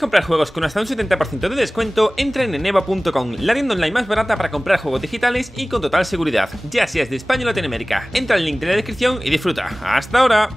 comprar juegos con hasta un 70% de descuento, entren en eva.com, la tienda online más barata para comprar juegos digitales y con total seguridad, ya seas de España o Latinoamérica. Entra al link de la descripción y disfruta. ¡Hasta ahora!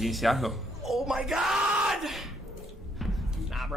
Y se hazlo. Oh my god!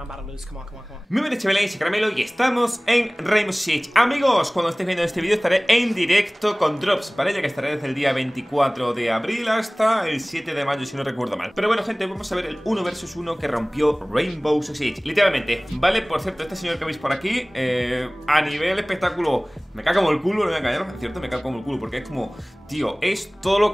About to lose. Come on, come on, come on. Muy buenas chavales, soy Caramelo y estamos en Rainbow Six Amigos, cuando estéis viendo este vídeo estaré en directo con Drops, ¿vale? Ya que estaré desde el día 24 de abril hasta el 7 de mayo, si no recuerdo mal Pero bueno, gente, vamos a ver el 1 vs 1 que rompió Rainbow Six Literalmente, ¿vale? Por cierto, este señor que veis por aquí, eh, a nivel espectáculo, me cago como el culo, no me voy a callar, es cierto, me cago como el culo Porque es como, tío, es todo lo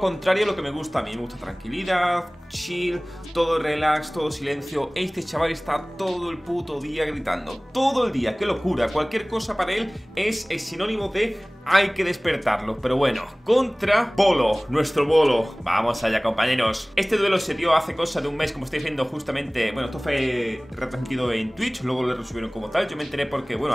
contrario a lo que me gusta a mí Me gusta tranquilidad, chill, todo relax, todo silencio Este chaval está todo el puto día gritando todo el día, qué locura. Cualquier cosa para él es, es sinónimo de hay que despertarlo. Pero bueno, contra Bolo, nuestro Bolo. Vamos allá, compañeros. Este duelo se dio hace cosa de un mes, como estáis viendo justamente. Bueno, esto fue retransmitido en Twitch, luego lo resubieron como tal. Yo me enteré porque, bueno,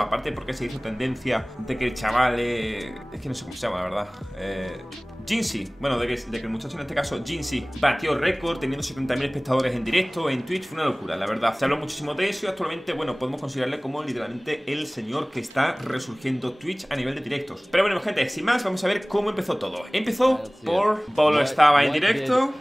aparte porque se hizo tendencia de que el chaval. Eh, es que no sé cómo se llama, la verdad. Eh. Jinxie, bueno, de que, de que, el muchacho en este caso, Jinxie, batió récord teniendo 70.000 espectadores en directo en Twitch, fue una locura, la verdad. Se habló muchísimo de eso y actualmente, bueno, podemos considerarle como literalmente el señor que está resurgiendo Twitch a nivel de directos. Pero bueno, gente, sin más, vamos a ver cómo empezó todo. Empezó por Polo estaba en directo.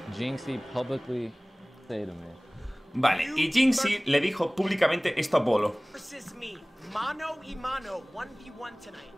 Vale, y Jinxie le dijo públicamente esto a Polo. Mano y mano, 1v1 tonight.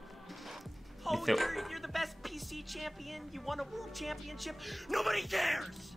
Oh, Dice- you're, you're the best PC champion. You won a world championship. Nobody cares.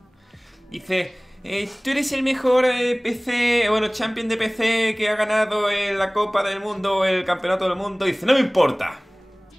Dice, eh, tú eres el mejor eh, PC, bueno, champion de PC que ha ganado eh, la Copa del Mundo, el Campeonato del Mundo. Dice, no me importa.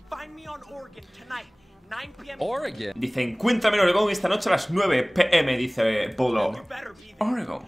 Find me on Oregon tonight, 9 p.m. Oregon. Dice, encuéntrame en Oregón esta noche a las 9 pm, dice be there. Oregon.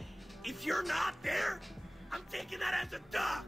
If you're not there, I'm taking that as a duck.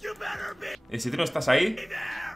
You better be Y si tú no estás ahí, there.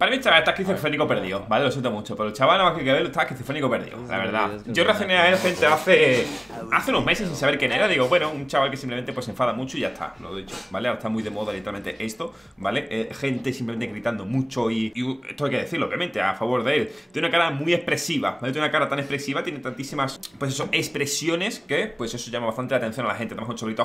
Para mí el chaval está esquizofrénico perdido, ¿vale? Lo siento mucho, pero el chaval nada más que que verlo está esquizofrénico perdido, la verdad. Yo reaccioné a él, gente, hace hace unos meses sin saber quién era. Digo, bueno, un chaval que simplemente pues se enfada mucho y ya está, lo he dicho, ¿vale? Ahora está muy de moda literalmente esto, ¿vale? Eh, gente simplemente gritando mucho y, y esto hay que decirlo, obviamente, a favor de él. Tiene una cara muy expresiva, ¿vale? Tiene una cara tan expresiva, tiene tantísimas, pues eso, expresiones que, pues eso llama bastante la atención a la gente. Tenemos un cholito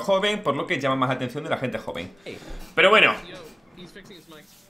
joven, por lo que llama más la atención de la gente joven. Pero bueno.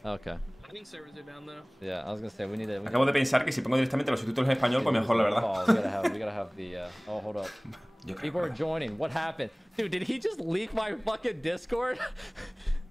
Okay. I think servers are down though. Yeah, I was gonna say we need to. we acabo de pensar que si pongo directamente los subtítulos en español, pues mejor, la verdad. Oh, we gotta have. We gotta have the. Uh, oh, hold up. Yo creo People are joining. What happened, dude? Did he just leak my fucking Discord?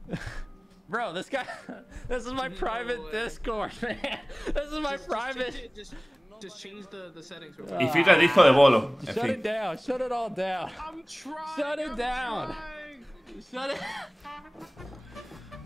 Bro, this guy. This is my private way. Discord, man. This is my Just- just change private. it- Just, just change the, the settings. real Y quick. filtra el disco de bolo. En Shut fin. it down. Shut it all down. I'm trying. Shut it I'm down. trying. Shut it.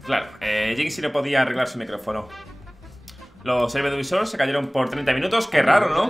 Claro, eh, Jinxie no podía arreglar su micrófono. Los servidores se cayeron por 30 minutos. Qué raro, ¿no?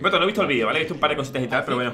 Beto, no he visto el vídeo, ¿vale? He visto un par de cositas y tal, pero bueno.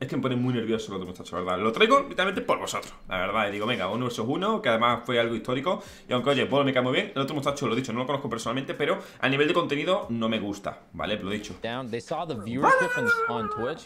Es que me pone muy nervioso los muchachos, ¿verdad? Lo traigo literalmente por vosotros, la verdad. Y digo, venga, uno versus uno, que además fue algo histórico. Y aunque, oye, Polo me cae muy bien, el otro muchacho, lo he dicho, no lo conozco personalmente, pero a nivel de contenido no me gusta, ¿vale? Lo he dicho. down. They saw the viewership on, on Twitch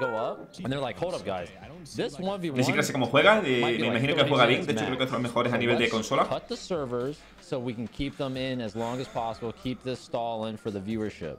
go up, and they're like, "Hold up, guys! This one v Ni siquiera sé cómo juega, y me imagino que 30 juega bien. De hecho, creo que es de los mejores a nivel de consola. Servers so we can keep them in as long as possible. Keep this stall in for the viewership.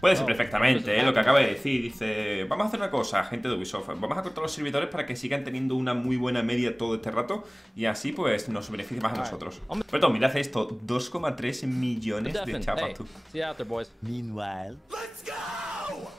Puede ser perfectamente, ¿eh? lo que acaba de decir. Dice, vamos a hacer una cosa, gente de Ubisoft. Vamos a cortar los servidores para que sigan teniendo una muy buena media todo este rato. Y así, pues, nos beneficie más a nosotros. Pero mirad esto, 2,3 millones de chapas, tú. see you out there, boys. Let's go!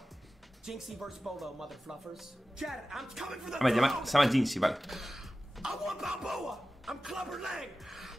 Jinxie versus Bolo, mother fluffers. Chad, I'm coming for the se llama Jinxie, vale. I want Balboa. I'm Clubber Lang.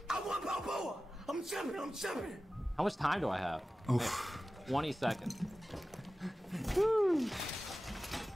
I want Balboa. I'm champion. I'm champion. How much time do I have? Uf. 20 seconds.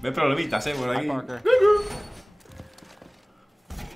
Ve problemitas, eh, por aquí.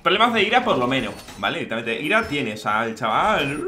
Problemas de ira, por lo menos, ¿vale? Directamente, ira tiene, o sea, el chaval.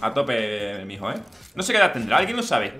A tope, mijo, ¿eh? No sé qué edad tendrá, ¿alguien lo sabe?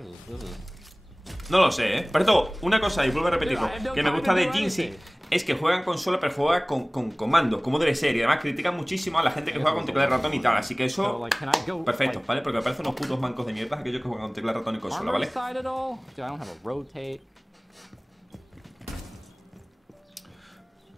No lo sé, ¿eh? Por cierto, una cosa, y vuelvo a repetirlo, que me gusta de Jinxie. Es que juega en consola, pero juega con, con comando, como debe ser. Y además critican muchísimo a la gente que juega con teclado de ratón y tal. Así que So, eso, perfecto, ¿vale? Porque me parecen unos putos mancos de mierda aquellos que juegan con teclado de ratón y consola, ¿vale?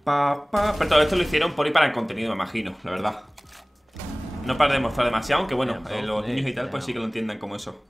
Pa, pa. Pero todo esto lo hicieron por ir para el contenido, me imagino, la verdad. No para demostrar demasiado, aunque bueno, eh, los niños y tal, pues sí que lo entiendan como eso.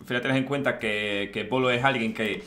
Fíjate, tened en cuenta que, que Polo es alguien que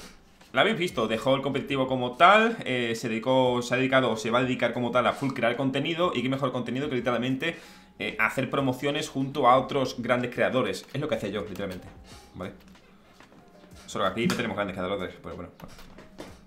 La habéis visto, dejó el competitivo como tal, eh, se dedicó, se ha dedicado o se va a dedicar como tal a full crear contenido y qué mejor contenido que literalmente eh, hacer promociones junto a otros grandes creadores. Es lo que hacía yo, literalmente. ¿Vale? Solo que aquí no tenemos grandes creadores, pero bueno.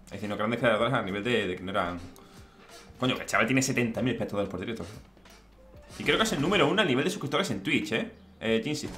Es decir, no grandes creadores a nivel de, que no eran. Coño, que el chaval tiene 70.000 espectadores por directo. Y creo que es el número uno a nivel de suscriptores en Twitch, ¿eh? Eh, Jinsy.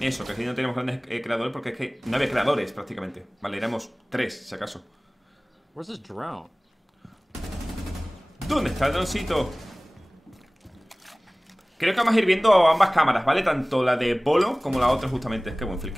Eso, que aquí no tenemos grandes eh, creadores porque es que no había creadores prácticamente. Vale, éramos tres, si acaso. ¿Dónde está el droncito? Creo que vamos a ir viendo ambas cámaras, ¿vale? Tanto la de Polo como la otra justamente. Qué buen flick.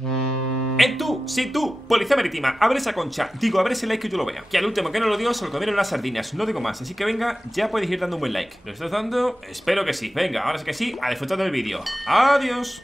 En tú, sí tú, Policía Marítima, abre esa concha Digo, abre ese like que yo lo vea Que al último que no lo dio se lo comieron las sardinas No digo más, así que venga, ya puedes ir dando un buen like ¿Lo estás dando? Espero que sí Venga, ahora sí que sí, a disfrutar del vídeo Adiós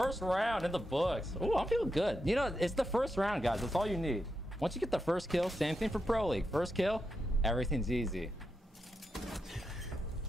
First round in the books. Oh, I'm feeling good. You know, it's the first round, guys. That's all you need. Once you get the first kill, same thing for Pro League. First kill, everything's easy.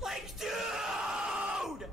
Like, dude!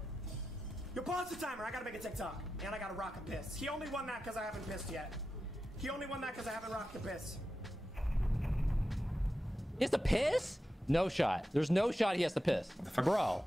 Yo, pause the timer. I gotta make a TikTok. And I gotta rock a piss. He only won that because I haven't pissed yet. He only won that because I haven't rocked the piss. He has to piss? No shot. There's no shot he has to piss. Bro.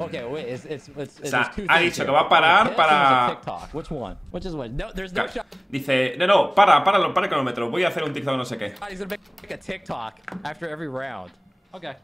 Okay, wait. It's, it's, it's, O sea, ha dicho here. que va a parar para- there's a TikTok. Which one? Which is what? No, there's no shot. Dice, no, no, para, para, para el cronómetro Voy a hacer un TikTok no sé qué He's gonna make a TikTok after every round. Okay.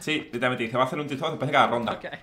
Sí, literalmente dice, va a hacer un TikTok después de cada ronda Okay.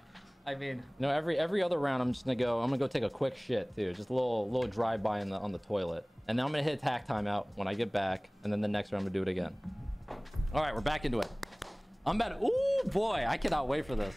I mean, no, every every other round, I'm just gonna go. I'm gonna go take a quick shit too, just a little little drive by in the on the toilet, and then I'm gonna hit attack timeout when I get back, and then the next round I'm gonna do it again. All right, we're back into it. I'm. Ooh boy, I cannot wait for this.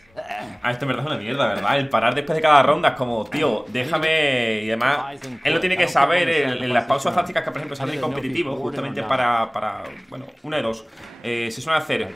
Ah, esto en verdad es una mierda, ¿verdad? El parar después de cada ronda es como, tío, déjame. Y además, él lo tiene que saber en, las pausas tácticas que, por ejemplo, salen en competitivo, justamente para, para. Bueno, una de dos. Eh, se suele hacer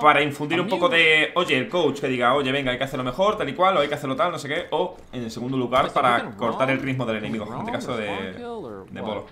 para infundir un poco de. Oye, el coach que diga, oye, venga, hay que hacerlo mejor, tal y cual, o hay que hacerlo tal, no sé qué. O, en el segundo lugar, para cortar el ritmo del enemigo. En este caso de. De? Polo.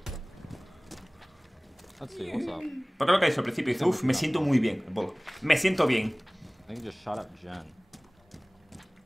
Porque lo que ha dicho al principio, dice, uff, me siento muy bien. Me siento bien.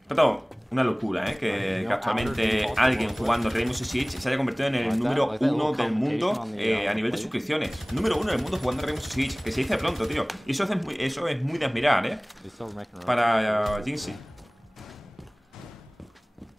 Pero una locura, ¿eh? Que, que actualmente alguien jugando Rainbow Six Siege se haya convertido en el número uno del mundo eh, a nivel de suscripciones. Número uno del mundo jugando Rainbow Six Siege, que se dice pronto, tío. Y eso es muy, eso es muy de admirar, ¿eh? Para uh, Jinxie.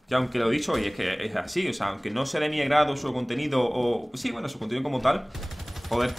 Que aunque lo he dicho, y es que es así, o sea, aunque no sea de mi agrado su contenido o... Sí, bueno, su contenido como tal, joder.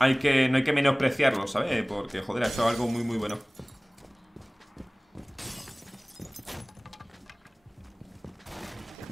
Hay que, no hay que menospreciarlo, ¿sabes? Porque, joder, ha hecho algo muy, muy bueno.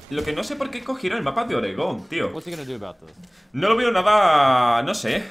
Lo que no sé por qué cogieron el mapa de Oregón, tío. No lo veo nada... No sé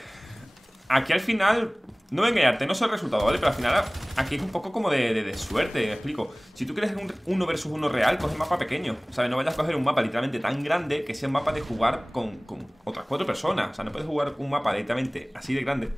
Aquí al final... No voy a engañarte, no sé el resultado, ¿vale? Pero al final aquí es un poco como de, de- de suerte, me explico Si tú quieres un uno versus uno real, coge un mapa pequeño ¿Sabes? No vayas a coger un mapa literalmente tan grande Que sea un mapa de jugar con, con otras cuatro personas O sea, no puedes jugar un mapa directamente así de grande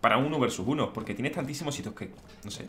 Para uno versus uno Porque tienes tantísimos sitios que, no sé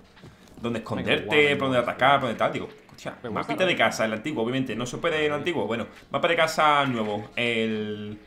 Donde esconderte, por donde atacar, por donde tal Digo, hostia, mapita de casa, el antiguo, obviamente No se puede el antiguo, bueno Mapa de casa nuevo El...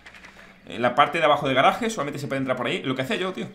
La parte de abajo del garaje solamente se puede entrar por ahí. Lo que hacía yo, tío.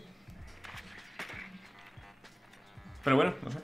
Pero bueno, no sé.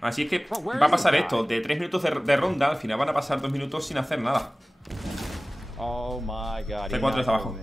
Así es que va a pasar esto. De 3 minutos de, de ronda, al final van a pasar 2 minutos sin hacer nada. Oh my god. he C4 not está abajo.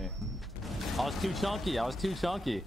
I was too chunky. I was too chunky.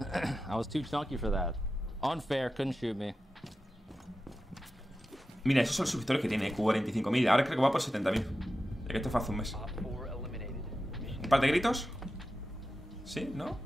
I was too chunky for that. Unfair. Couldn't shoot me. Mira, esos son los suscriptores que tiene, Q45.000. Ahora creo que va por 70.000. Ya que esto fue hace un mes. ¿Un par de gritos? ¿Sí? ¿No?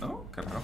¿No? Qué raro.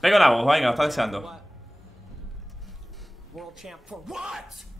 Pega una voz, venga, lo está deseando.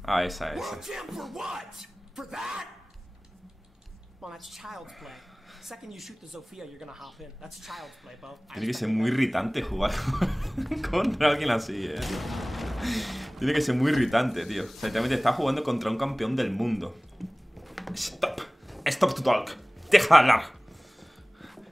Ah, esa, esa. Tiene que ser muy irritante jugar contra alguien así, eh. Tiene que ser muy irritante, tío. O sea, literalmente está jugando contra un campeón del mundo. Stop. Stop to talk. Deja de hablar.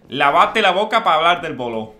Lavate la boca para hablar del bolo.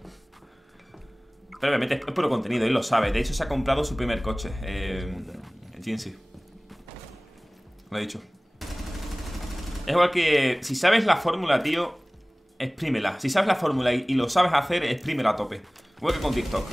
Pero obviamente es puro contenido, él lo sabe. De hecho, se ha comprado su primer coche. Eh, Jinxie. Lo he dicho. Es igual que si sabes la fórmula, tío, exprímela. Si sabes la fórmula y, y lo sabes hacer, exprímela a tope. Igual que con TikTok.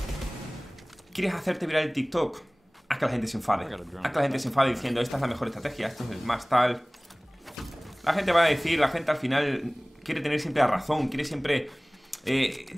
¿Quieres hacerte viral el TikTok? Haz que la gente se enfade. Haz que la gente se enfade diciendo esta es la mejor estrategia, esto es el más tal. La gente va a decir, la gente al final quiere tener siempre la razón, quiere siempre eh,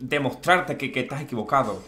demostrarte que, que estás equivocado.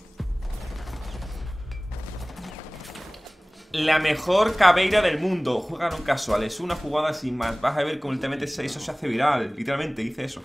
La mejor cabeira del mundo. Juega en un casual. Es una jugada sin más. Vas a ver cómo se- eso se hace viral. Literalmente dice eso.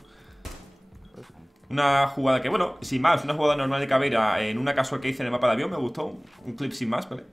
Una jugada que, bueno, sin más, una jugada normal de cabeira en una casual que hice en el mapa de avión. Me gustó. Un, clip sin más, ¿vale?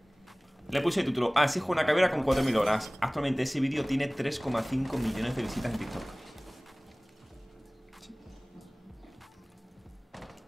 Le puse el título. Así juega una cabeira con 4.000 horas. Actualmente ese vídeo tiene 3,5 millones de visitas en TikTok.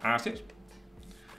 Así es.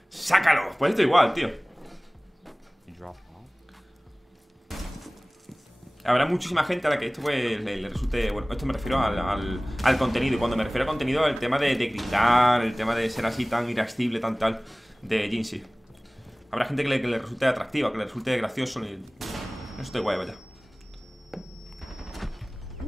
¡Sácalo! Pues esto igual, tío. Off. Habrá muchísima gente a la que esto pues le, le resulte. Bueno, esto me refiero al, al- al contenido. Y cuando me refiero a contenido, el tema de, de gritar, el tema de ser así tan irascible, tan tal, de Jinxie. Habrá gente que le, que le resulte atractiva, que le resulte gracioso. Y... Eso está guay, vaya.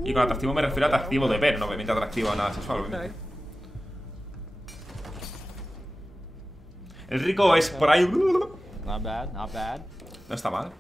Y con atractivo me refiero a atractivo de ver, no obviamente atractivo a nada sexual, obviamente. El rico es por ahí. Not bad, not bad. No está mal.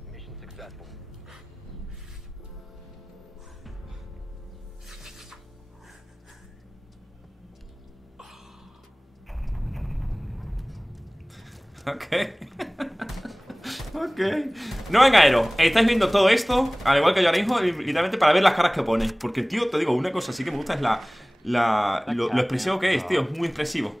No venga, Ero. Estáis viendo todo esto, al igual que yo ahora mismo, literalmente para ver las caras que pone. Porque, tío, te digo, una cosa sí que me gusta es la, la lo, lo expresivo que es, tío. Es muy expresivo.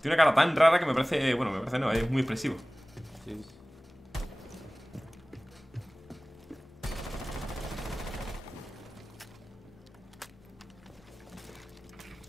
Tiene una cara tan rara que me parece. Bueno, me parece no, es muy expresivo.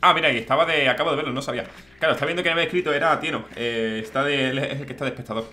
Ah, mira, ahí estaba de. Acabo de verlo, no sabía. Claro, está viendo que me había escrito, era Tieno. Eh, está de. Es el que está de espectador.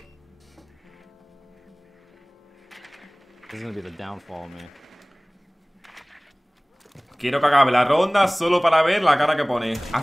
This is gonna be the downfall of me. Quiero que acabe la ronda solo para ver la cara que pone. Ah.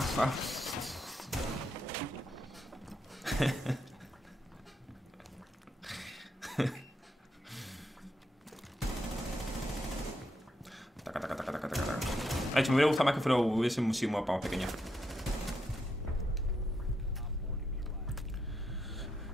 Taca, taca, taca, taca, taca. De hecho, me hubiera gustado más que fuera, hubiese un mapa más pequeño.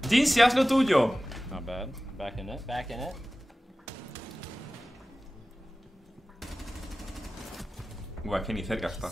Jinxie, haz lo tuyo. Not bad. Back in it. Back in it. Buah, es que ni cerca está.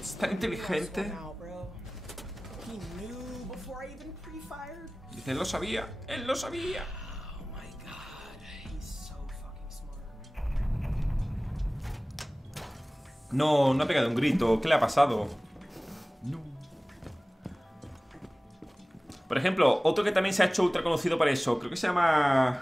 Es tan inteligente. Dice, él lo sabía, él lo sabía. No, no ha pegado un grito. ¿Qué le ha pasado? Por ejemplo, otro que también se ha hecho ultra conocido por eso. Creo que se llama.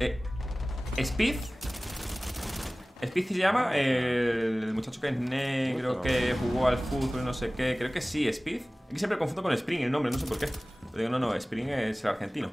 Eh, Speed. Speed se llama. El muchacho que es negro, que jugó al fútbol, no sé qué. Creo que sí, Speed. Es que siempre confundo con Spring el nombre, no sé por qué. Pero digo, no, no, Spring es el argentino.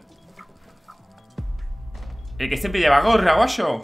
El que siempre lleva gorra, guayo.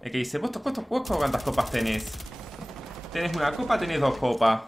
El que dice, puesto, puesto, puesto, ¿cuántas copas tenés? ¿Tenés una copa? ¿Tenés dos copas?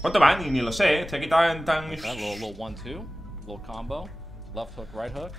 ¿Cuánto van? Ni, ni lo sé, ¿eh? estoy aquí tan... tan... That little little one two, little combo. Left hook, right hook.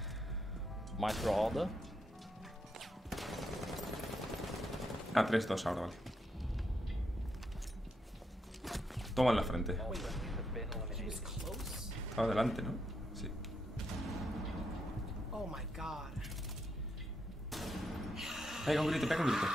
Maestro Alda. Ah, 3-2 ahora, vale. Toma en la frente. Estaba delante, ¿no? Sí. Oh my god. Pega un grito, pega un grito.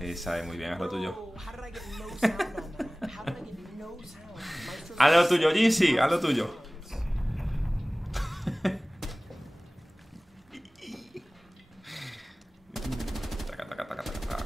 Esa es muy bien, haz lo tuyo. Haz lo tuyo, Jinxie, haz lo tuyo. Taca, taca, taca, taca, taca.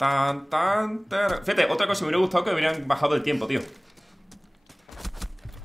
Tan, tan, tan. Fíjate, otra cosa me hubiera gustado que hubieran bajado el tiempo, tío.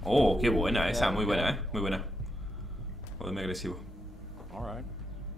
Oh, qué buena esa, muy buena, eh. Muy buena. Joder, muy agresivo.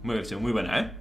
Muy agresivo, muy buena, eh.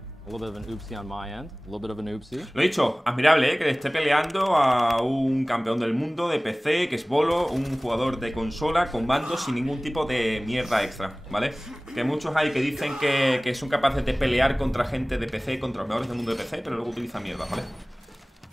Lo he dicho, admirable, ¿eh? que esté peleando a un campeón del mundo de PC, que es Bolo, un jugador de consola con mando sin ningún tipo de mierda extra, ¿vale? Que muchos hay que dicen que, son capaces de pelear contra gente de PC, contra los mejores del mundo de PC, pero luego utilizan mierda, ¿vale?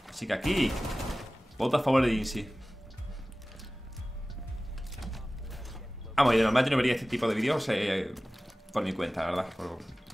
Así que aquí, voto a favor de Jinxie. Vamos, y de normal yo no vería este tipo de vídeos eh, por mi cuenta, la verdad.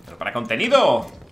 Pero para contenido.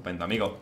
Estupendo, amigo.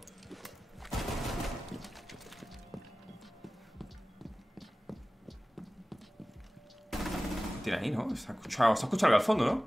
Tiene ahí, ¿no? Se ha escuchado, se ha escuchado algo al fondo, ¿no?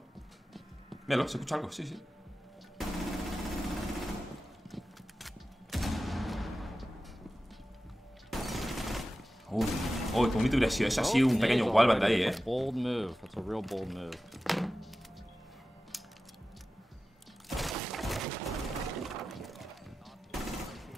Míralo, se escucha algo, sí, sí. Uy, uy, qué bonito hubiera sido. Eso sido un pequeño so wallbang de ahí, eh.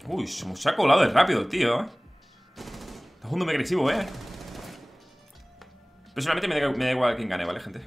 Uy, se ha colado de rápido el tío, eh. Está jugando muy agresivo, eh. Personalmente me da, me da igual quién gane, ¿vale, gente?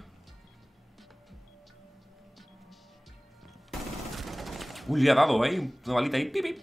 Uy, le ha dado, eh. Una balita ahí. Pip, pip.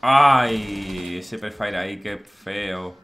Ay, ese prefire ahí, qué feo.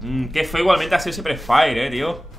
Mm, qué feo igualmente hacer ese prefire, eh, tío.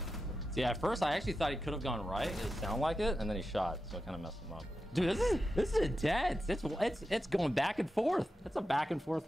See, at first I actually thought he could have gone right. It sounded like it, and then he shot, so I kind of messed him up. Dude, this is this is intense. It's it's it's going back and forth. It's a back and forth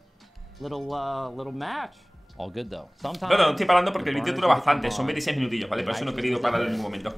little uh little match. All good though. Sometimes. No, no, no estoy parando porque el vídeo dura bastante, son 26 minutillos, ¿vale? Por eso no he querido parar en ningún momento.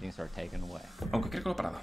Things are taken away. Aunque creo que lo he parado.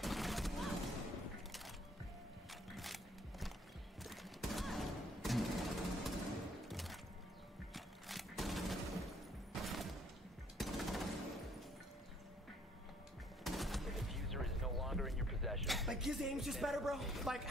His aim's just better, bro. Like,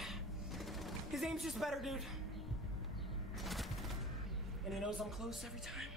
his aim's just better, dude. And he knows I'm close every time.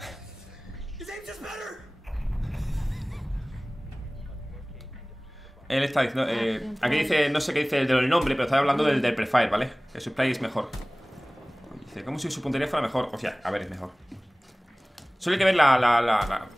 His aim's just better! Él está diciendo. Eh, aquí dice, no sé qué dice el del nombre, pero está hablando del, del prefire, ¿vale? Que su spray es mejor. Dice, como si su puntería fuera mejor. O sea, a ver, es mejor. Solo hay que ver la. la, la, la,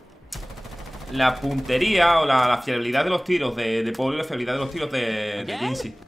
la puntería o la, la fiabilidad de los tiros de, de Paul y la fiabilidad de los tiros de, de.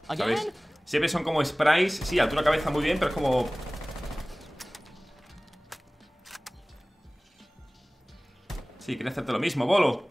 Again? Siempre son como sprays. Sí, altura cabeza muy bien, pero es como. Sí, quiere hacerte lo mismo, bolo.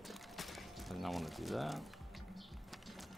Do that.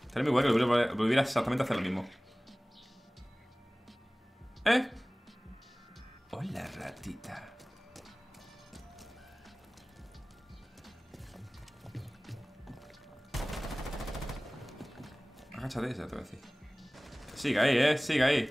Estaría muy bueno que volviera, volviera exactamente a hacer lo mismo. ¿Eh? Hola, ratita. Agáchate, ya te voy a decir. Sigue ahí, eh, sigue ahí.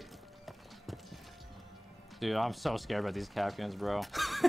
Dude, I'm so scared about these Capcans, bro.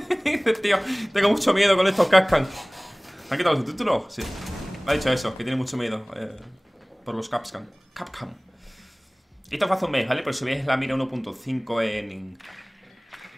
Tío, tengo mucho miedo con estos Capcan. ¿Han quitado su título? Sí. Me ha dicho eso, que tiene mucho miedo eh, por los Capcan. Capcom. Esto fue hace un mes, ¿vale? Pero si veis la mira 1.5 en,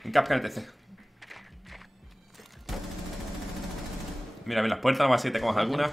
en Capcan ETC. Mira, ven las puertas, vamos a ver si te comas alguna.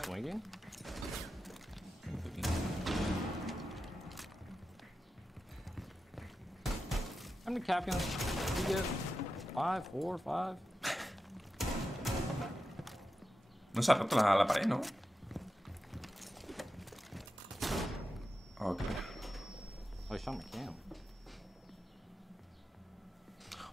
How many Capcans did you get? Five, four, five? No se ha roto la, la pared, ¿no? Pena. Oh, shot my cam.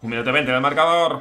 Un minuto 20 en el marcador.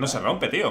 No se rompe, tío.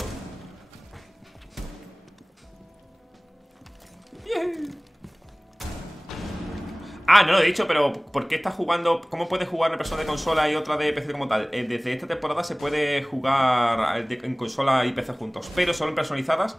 Ah, no lo he dicho, pero ¿por qué estás jugando? ¿Cómo puedes jugar una persona de consola y otra de PC como tal? Eh, desde esta temporada se puede jugar en consola y PC juntos, pero solo en personalizadas.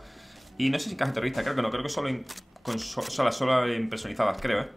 Y no sé si caja terrorista, creo que no, creo que solo en consolas, solo en personalizadas, creo, eh.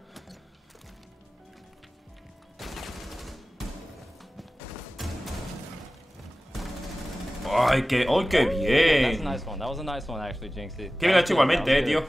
¡Ay, qué, ¡ay, qué That's a bien! nice one. That was a nice one, actually, Jinxie. Qué bien hecho igualmente, eh, tío.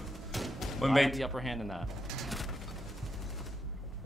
Buen bait. the upper hand in that.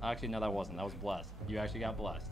Actually, no, that wasn't. That was blessed. You actually got blessed.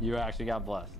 You actually got blessed.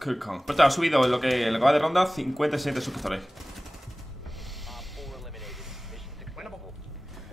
Pero te ha subido en lo que, lo que va de ronda 57 suscriptores. Op 4 eliminated. Mission successful.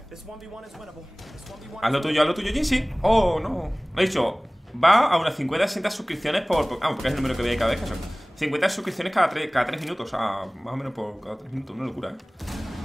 This 1v1 is winnable. This 1v1 Haz lo tuyo, haz lo tuyo, Jinxie. Oh, no. Lo he dicho. Va a unas 50-60 suscripciones por. por- Ah, porque es el número que veis cada vez que son. 50 suscripciones cada 3, cada 3 minutos. O sea, más o menos por cada 3 minutos. Una locura, eh.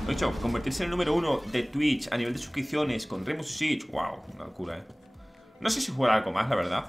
De hecho, convertirse en el número uno de Twitch a nivel de suscripciones con Rainbow Siege, wow, una locura, eh. No sé si jugará algo más, la verdad.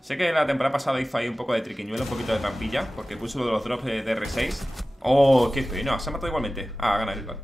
Sé que la temporada pasada hizo ahí un poco de triquiñuelo, un poquito de trampilla, porque puso lo de los drops de R6. Oh, qué pena, se ha matado igualmente. Ah, gana él, vale.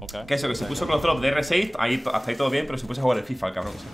Okay. Que eso, que se puso con los drops de R6, ahí, hasta ahí todo bien, pero se puso a jugar el FIFA, el cabrón. ese.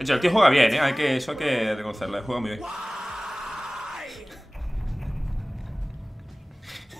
De hecho, el tío juega bien, ¿eh? Hay que, eso hay que reconocerlo, juega muy bien.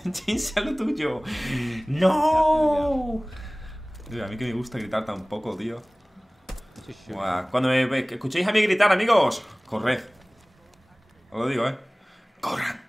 Jinx, haz lo tuyo. ¡No! Tío, a mí que me gusta gritar tan poco, tío. Buah, Cuando me escuchéis a mí gritar, amigos, corred. Os lo digo, ¿eh? ¡Corran!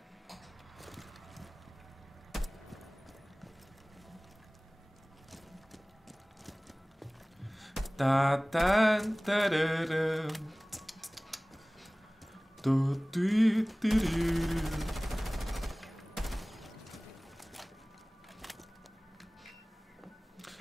Ta tiriri.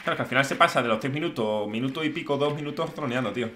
Claro, que al final se pasa de los 3 minutos, minuto y pico, 2 minutos troneando, tío.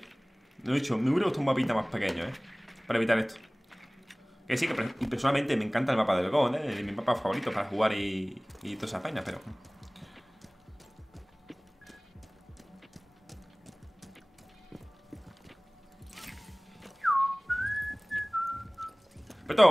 Lo he dicho, me hubiera gustado un mapita más pequeño, ¿eh? Para evitar esto. Que sí, que personalmente me encanta el mapa del GON, ¿eh? Mi mapa favorito para jugar y, y toda esa vaina, pero...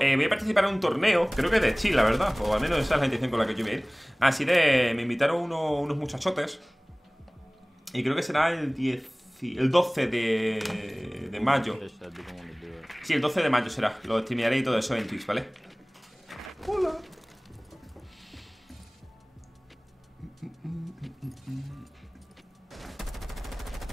Eh, voy a participar en un torneo, creo que de Chile, la verdad, o al menos esa es la intención con la que yo voy a ir. Así de, me invitaron uno- unos muchachotes, y creo que será el 10, y- el 12 de, de mayo. Sí, el 12 de mayo será. Lo streamearé y todo eso en Twitch, ¿vale? Hola.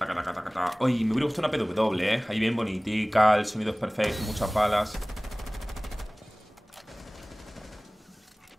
Taca, taca, taca, taca. Oye, me hubiera gustado una PW, ¿eh? Ahí bien bonitica, el sonido es perfecto, muchas balas.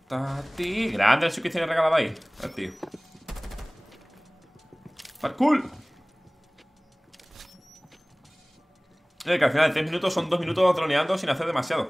Tati. Grande la suscripción regalada ahí. Ah, tío. Parkour. Eh, que al final de 3 minutos son 2 minutos troneando sin hacer demasiado.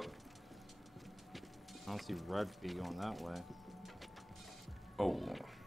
I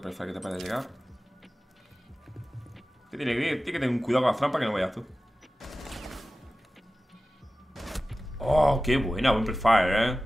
Perfil que te puede llegar. ¿Qué tiene que Tiene que tener un cuidado con la trampa que no vayas tú. Oh, qué buena, buen prefire, eh.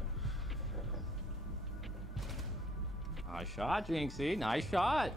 Nice shot, Jinxie. Nice shot.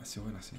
Así buena, sí.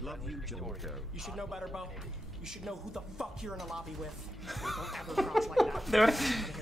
You know better, Bo. You should know who the fuck you're in a lobby with. Don't ever cross like that. Deber-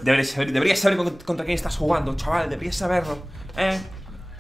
deberías saber, deberías saber con- contra quién estás jugando, chaval. Deberías saberlo. ¿Eh?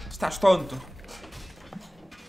Estás tonto.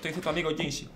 Te dice tu amigo Jinxie.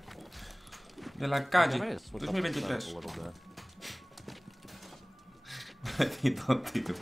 De la calle. might have switched up the setup 2023. a little bit. Y tontito.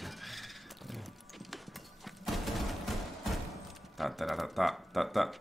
Ta, ta, ta, ta, ta,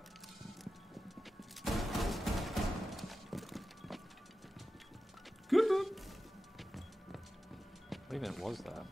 even was that?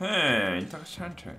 Eh, interesante.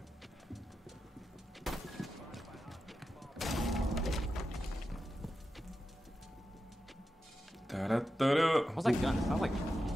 Taratara. What was that gun? It sounds like.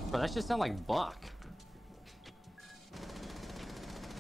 Bro, that just sound like Buck.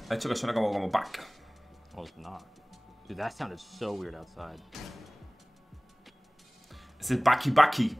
Ha hecho que suena como, como pack. Oh, it's not. Dude, that sounded so weird outside. Es el Bucky Bucky.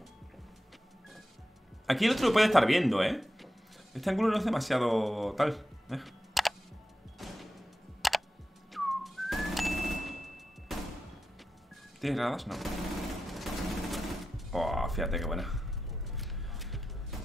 Aquí el otro lo puede estar viendo, ¿eh? Este ángulo no es demasiado tal. Eh. ¿Tienes granadas? No. Oh, fíjate qué buena.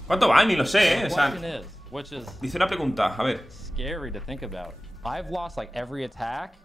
¿Cuánto va? Ni lo sé, ¿eh? O sea, dice una pregunta, a ver. scary to think about. I've lost like every attack,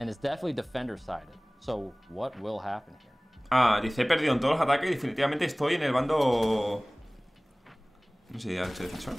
and it's definitely defender sided. So what will happen here? Ah, dice, he perdido en todos los ataques y definitivamente estoy en el bando... No sé, ya se defensor.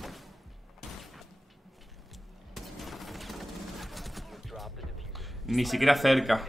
Ni siquiera cerca.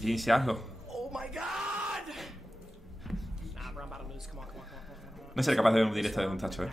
Jinxie, hazlo. No seré capaz de ver un directo de un tacho, eh.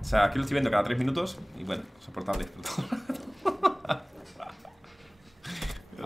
O sea, aquí lo estoy viendo cada 3 minutos y bueno, soportable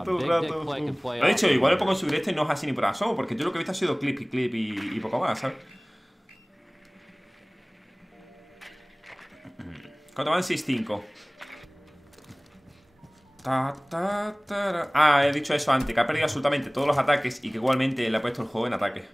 todo. Lo he dicho, igual lo pongo subir este no es así ni por asomo, porque yo lo que he visto ha sido clip y clip y, poco más, ¿sabes? ¿Cuánto van? 6-5 Ah, he dicho eso antes Que ha perdido absolutamente todos los ataques Y que igualmente le ha puesto el juego en ataque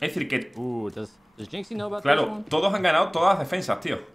Es decir que... Claro, todos han ganado todas las defensas, tío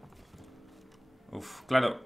Claro.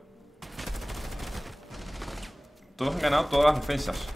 Todos han ganado todas las defensas.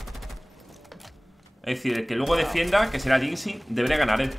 Es decir, el que luego defienda, que será Jinxie, debería ganar él.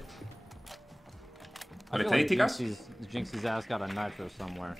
Por estadísticas, Jinxie's, Jinxie's ass got a nitro somewhere.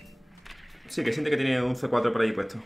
sí, que siente que tiene un C4 por ahí puesto.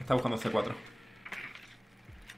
Está buscando un C4.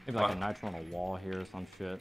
Maybe like a Wow. nitro on a wall here or some shit.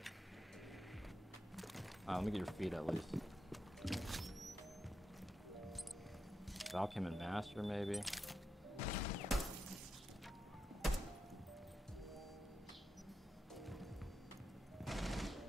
Uh, let me get your feet at least. Valk him and Master, maybe.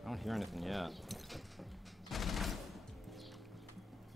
I don't hear anything yet.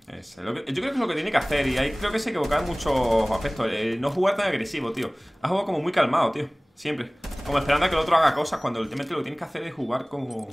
Es lo que- yo creo que es lo que tiene que hacer y ahí creo que se equivocaba en muchos aspectos. No jugar tan agresivo, tío. Ha jugado como muy calmado, tío. Siempre. Como esperando a que el otro haga cosas cuando últimamente lo que tienes que hacer es jugar como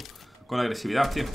con agresividad, tío.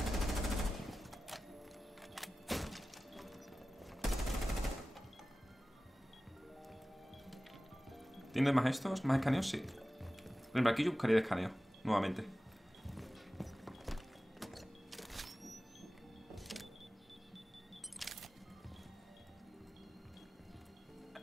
¿Tienes más estos? ¿Más escaneos? Sí. Por ejemplo, aquí yo buscaría el escaneo, nuevamente.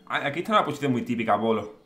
Ah, Aquí está una posición muy típica, bolo.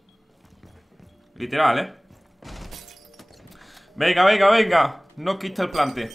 Literal, ¿eh? Venga, venga, venga. No quita el plante.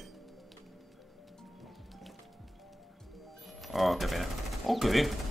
Oh, qué pena. Oh, qué bien.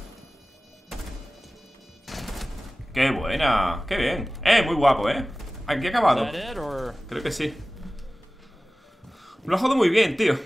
Qué buena. Qué bien. Eh, muy guapo, ¿eh? Aquí ha acabado. Creo que sí. Lo ha jugado muy bien, tío.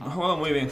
Lo ha jugado muy bien.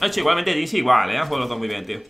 Ha hecho igualmente DC igual, ¿eh? Ha jugado los dos muy bien, tío.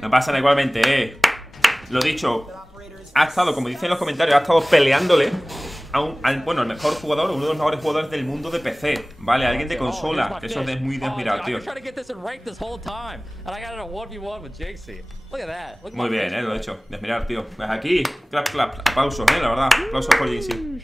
No pasa nada igualmente, eh. Lo dicho, ha estado, como dicen en los comentarios, ha estado peleándole a un, al, bueno, el mejor jugador, uno de los mejores jugadores del mundo de PC, ¿vale? Alguien de Oh, consola, que eso es muy de Oh, tío. I've been trying to get this in rank this whole time, and I got it a 1v1 with Jinxie. Look at that. Look at Muy bien, eh, lo he hecho, de admirar, tío. Pues aquí, clap, clap, aplausos, eh, la verdad. Aplausos por JC.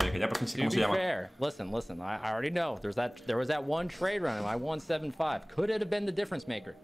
Bien, que ya por fin sé cómo se llama. listen, listen. I, already know. There's that. There was that one trade run. and I won seven five. Could it have been the difference maker?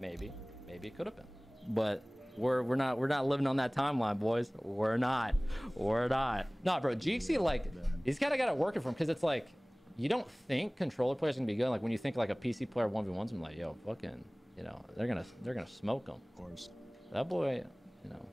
Maybe. Maybe it could have been. But we're we're not we're not living on that timeline, boys. We're not. We're not. Nah, bro. Jinxie like he's kind of got it working for him because it's like you don't think controller players gonna be good. Like when you think like a PC player one v ones, I'm like, yo, fucking, you know, they're gonna they're gonna smoke them. Of course. That boy, you know.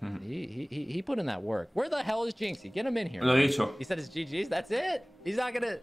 Hmm. He, he, he he put in that work. Where the hell is Jinxie? Get him in here. Lo he dicho. He said it's GG's. That's it. He's not gonna.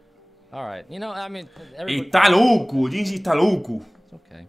All right. You know, I mean, Y everybody... está loco, JC está loco. it's okay.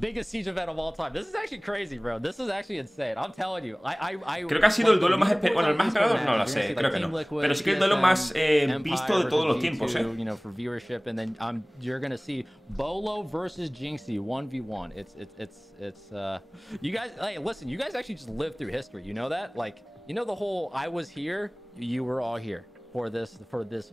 Biggest siege event of all time. This is actually crazy, bro. This is actually insane. I'm telling you. I, I, I Creo que ha sido el duelo más espe- espe- bueno, el más esperado no lo sé, creo que no. Pero sí que el duelo más, eh, visto de todos los tiempos, eh. You know, for viewership, and then um, you're gonna see Bolo versus Jinxie 1v1. It's it's it's it's uh, you guys. Hey, listen, you guys actually just lived through history. You know that? Like, you know the whole I was here, you were all here for this for this glorious 1v1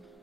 Jinxie.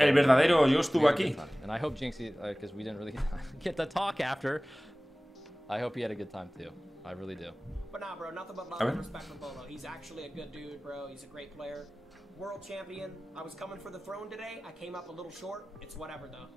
El Bolo. verdadero yo We estuve had a good aquí. And I hope Jinxie, uh, because we didn't really get to talk after. I hope he had a good time too. I really do. But nah, bro, nothing but love and respect for Bolo. He's actually a good dude, bro. He's a great player. World champion. I was coming for the throne today. I came up a little short. It's whatever, though.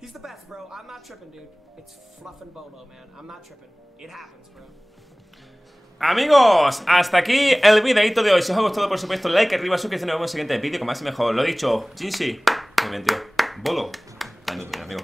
He's the best, bro. I'm not tripping, dude. It's fluffing Bolo, man. I'm not tripping. It happens, bro. Amigos, hasta aquí el videito de hoy. Si os ha gustado, por supuesto, like arriba, suscribirse, nos vemos en el siguiente vídeo con más y mejor. Lo dicho, Jinxie, muy bien, tío. Bolo, muy bien, amigo.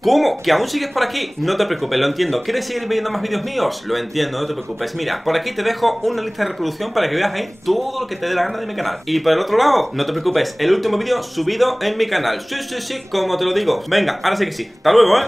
¿Cómo? ¿Que aún sigues por aquí? No te preocupes, lo entiendo. ¿Quieres seguir viendo más vídeos míos? Lo entiendo, no te preocupes. Mira, por aquí te dejo una lista de reproducción para que veas ahí todo lo que te dé la gana de mi canal. Y por el otro lado, no te preocupes, el último vídeo subido en mi canal. Sí, sí, sí, como te lo digo. Venga, ahora sí que sí. Hasta luego, ¿eh?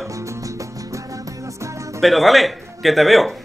Pero dale, que te veo.